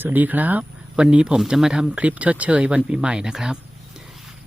สวัสดีครับ วันนี้ผมจะมาทำคลิปชดเชยวันปีใหม่นะครับ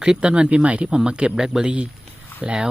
คลิปตอนวันปีใหม่ที่ผมมาเก็บแบล็คเบอร์รี่แล้ว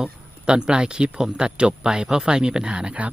ตอนปลายคลิปผมตัดจบไปเพราะไฟมีปัญหานะครับ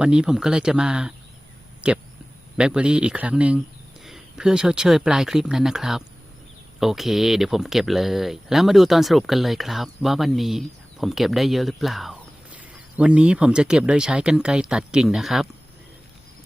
วันนี้ผมก็เลยจะมาเก็บแบล็คเบอร์รี่อีกครั้งหนึ่งเพื่อชดเชยปลายคลิปนั้นนะครับ โอเค เดี๋ยวผมเก็บเลย แล้วมาดูตอนสรุปกันเลยครับ ว่าวันนี้ผมเก็บได้เยอะหรือเปล่า วันนี้ผมจะเก็บโดยใช้กรรไกรตัดกิ่งนะครับ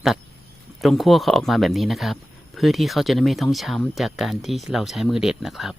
ตัดตรงขั้วเขาออกมาแบบนี้นะครับ เพื่อที่เขาจะได้ไม่ต้องช้ำจากการที่เราใช้มือเด็ดนะครับ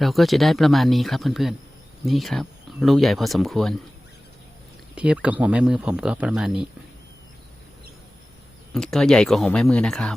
เราก็จะได้ประมาณนี้ครับเพื่อนๆ นี่ครับ ลูกใหญ่พอสมควร เทียบกับหัวแม่มือผมก็ประมาณนี้ ก็ใหญ่กว่าหัวแม่มือนะครับ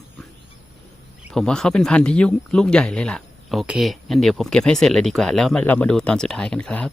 ผมว่าเขาเป็นพันธุ์ที่ยุลูกใหญ่เลยล่ะ โอเคงั้นเดี๋ยวผมเก็บให้เสร็จเลยดีกว่า แล้วมาเรามาดูตอนสุดท้ายกันครับ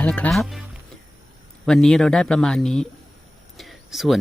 ได้แล้วครับ วันนี้เราได้ประมาณนี้ ส่วน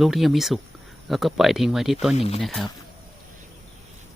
ลูกที่ยังไม่สุกเราก็ปล่อยทิ้งไว้ที่ต้นอย่างนี้นะครับ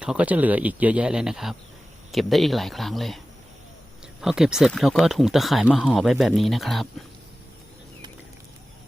เขาก็จะเหลืออีกเยอะแยะเลยนะครับ เก็บได้อีกหลายครั้งเลย พอเก็บเสร็จเราก็ถุงตะข่ายมาห่อไว้แบบนี้นะครับ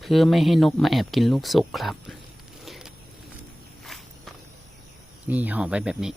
เพื่อไม่ให้นกมาแอบกินลูกสุกครับ นี่ห่อไว้แบบนี้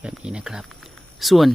แบบนี้นะครับ ส่วน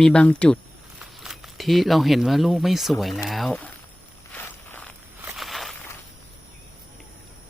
มีบางจุด ที่เราเห็นว่าลูกไม่สวยแล้ว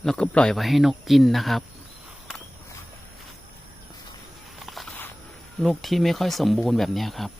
เราก็ปล่อยไว้ให้นกกินนะครับ ลูกที่ไม่ค่อยสมบูรณ์แบบนี้ครับ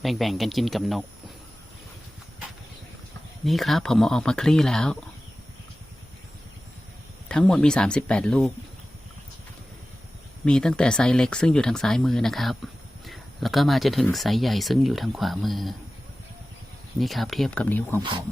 แบ่งๆกันกินกับนก นี่ครับผมเอาออกมาคลี่แล้ว ทั้งหมดมี 38 ลูก มีตั้งแต่ไซส์เล็กซึ่งอยู่ทางซ้ายมือนะครับ แล้วก็มาจนถึงไซส์ใหญ่ซึ่งอยู่ทางขวามือ นี่ครับเทียบกับนิ้วของผม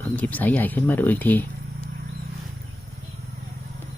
ผมหยิบสายใหญ่ขึ้นมาดูอีกที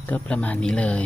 ก็ประมาณนี้เลย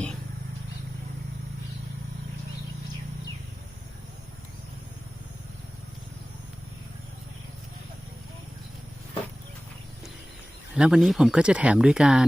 แล้ววันนี้ผมก็จะแถมด้วยการ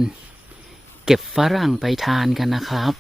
เก็บฝรั่งไปทานกันนะครับ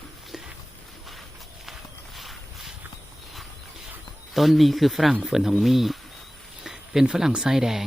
ต้นนี้คือฝรั่งฝนของมี่ เป็นฝรั่งไส้แดง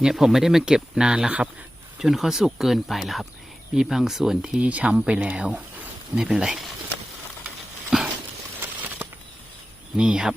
เนี่ยผมไม่ได้มาเก็บนานแล้วครับ จนเขาสุกเกินไปแล้วครับ มีบางส่วนที่ช้ำไปแล้ว ไม่เป็นไร นี่ครับ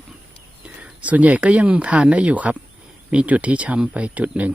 ส่วนใหญ่ก็ยังทานได้อยู่ครับ มีจุดที่ช้ำไปจุดหนึ่ง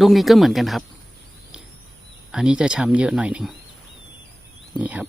ลูกนี้ก็เหมือนกันครับ อันนี้จะช้ำเยอะหน่อยหนึ่งนี่ครับ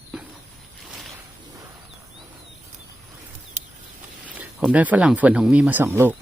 ผมได้ฝรั่งฝนของมีมาสองลูก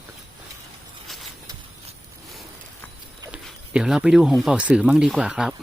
เดี๋ยวเราไปดูหงเป่าสือมั่งดีกว่าครับ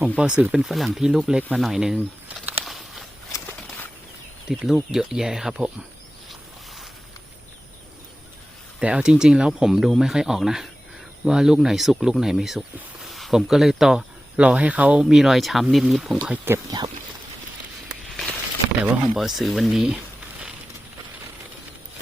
หงเป่าสือเป็นฝรั่งที่ลูกเล็กมาหน่อยหนึ่งติดลูกเยอะแยะครับผม แต่เอาจริง ๆ แล้วผมดูไม่ค่อยออกนะ ว่าลูกไหนสุกลูกไหนไม่สุก ผมก็เลยต่อรอให้เขามีรอยช้ำนิดๆผมค่อยเก็บนะครับ แต่ว่าของบอสือวันนี้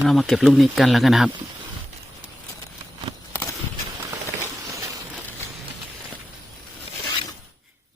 เรามาเก็บลูกนี้กันแล้วกันนะครับ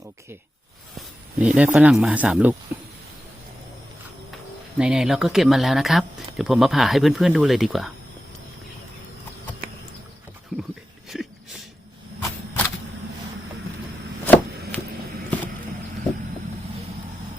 โอเค นี่ได้ฝรั่งมาสามลูกไหนๆเราก็เก็บมาแล้วนะครับ เดี๋ยวผมมาผ่าให้เพื่อนๆดูเลยดีกว่า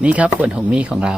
นี่ครับผลของมีของเรา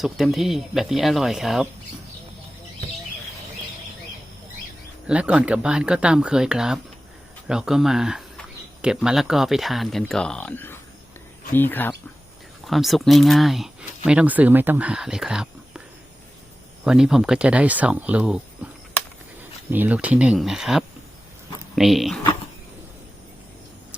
สุกเต็มที่แบบนี้อร่อยครับ และก่อนกลับบ้านก็ตามเคยครับ เราก็มาเก็บมะละกอไปทานกันก่อน นี่ครับ ความสุขง่ายๆ ไม่ต้องซื้อไม่ต้องหาเลยครับ วันนี้ผมก็จะได้สองลูก นี่ลูกที่หนึ่งนะครับ นี่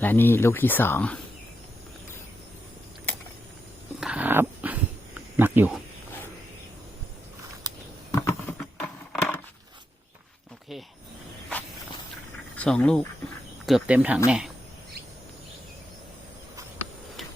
และนี่ลูกที่สองครับ หนักอยู่ โอเค สองลูกเกือบเต็มถังแน่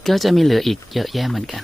ก็จะมีเหลืออีกเยอะแยะเหมือนกัน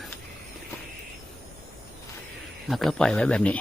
แล้วก็ปล่อยไว้แบบนี้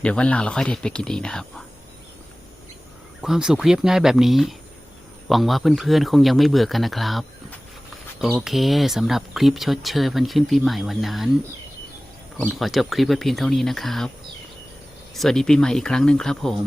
เดี๋ยววันหลังเราค่อยเด็ดไปกินอีกนะครับ ความสุขเรียบง่ายแบบนี้ หวังว่าเพื่อนๆคงยังไม่เบื่อกันนะครับ โอเคสำหรับคลิปชดเชยวันขึ้นปีใหม่วันนั้น ผมขอจบคลิปไว้เพียงเท่านี้นะครับ สวัสดีปีใหม่อีกครั้งหนึ่งครับผม